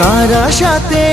কারা সাথে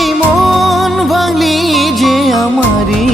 এই মন ভাঙলি যে আমারি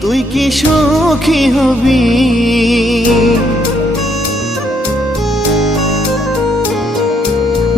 তুই কি সুখী হবি?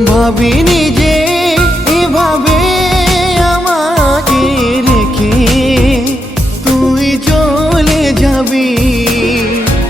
ভাবিনি যে এভাবে আমাকে রেখে তুই চলে যাবি।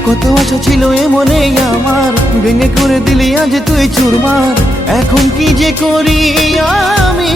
কত আশা ছিল এ মনে আমার, ভেঙে করে দিলি আজ তুই চুরমার। এখন কি যে করি আমি?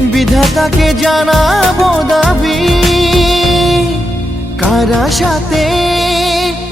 বিধাতাকে জানাব দাবি। কারা সাথে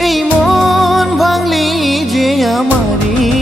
এই মন ভাঙলি যে আমারি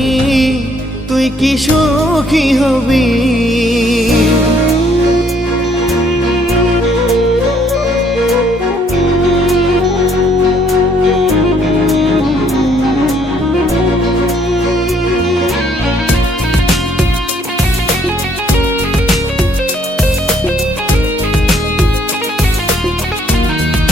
তুই কি সুখী হবি?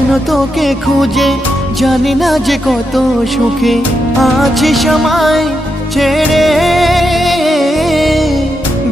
কেন তোকে খুঁজে? জানি না যে কত সুখে আছে সময় ছেড়ে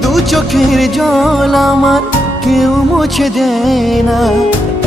দু চোখের জল আমার কেউ মুছে দেয় না।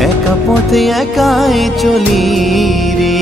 একা পথে একাই চলি রে।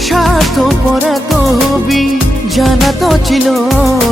স্বার্থ পরে তো হবি, জানা তো ছিল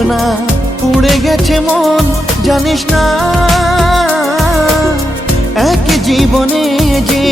না। পুড়ে গেছে মন, জানিস না। এক জীবনে যে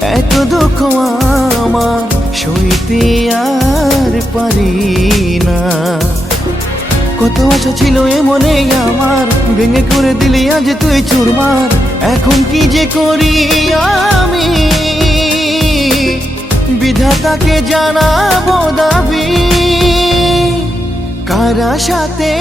এত দুঃখ আমার সইতে আর পারি না। কত আশা ছিল এ মনে আমার, ভেঙে করে দিলি আজ তুই চুরমার। এখন কি যে করি আমি? বিধাতাকে জানাব দাবি। কারা সাথে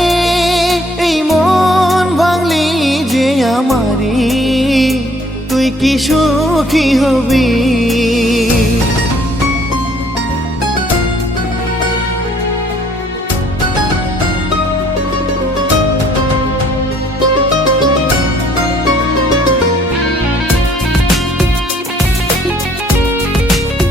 এই মন ভাঙলি যে আমারি তুই কি সুখী হবি?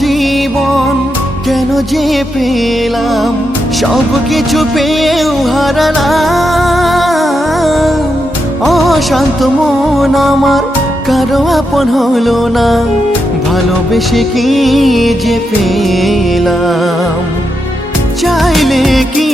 জীবন কেন যে পেলাম? সব কিছু পেয়েও হারালাম। অশান্ত মন আমার, কারও আপন হলো না। ভালোবেসে কি যে পেলাম? চাইলে কি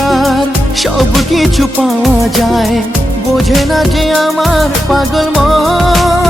আর? সব কিছু পাওয়া যায়। বোঝে না যে আমার পাগল মন।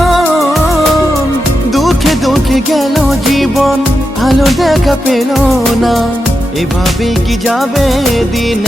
দেখা পেল না। এভাবে কি যাবে দিন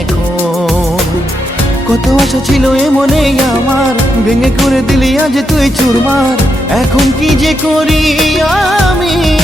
এখন? কত আশা ছিল এ মনে আমার, ভেঙে করে দিলি আজ তুই চুরমার। এখন কি যে করি আমি?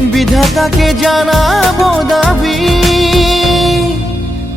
বিধাতাকে জানাব দাবি।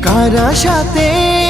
কারা সাথে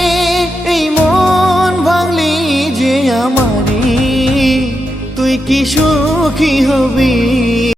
কি সুখী হবি?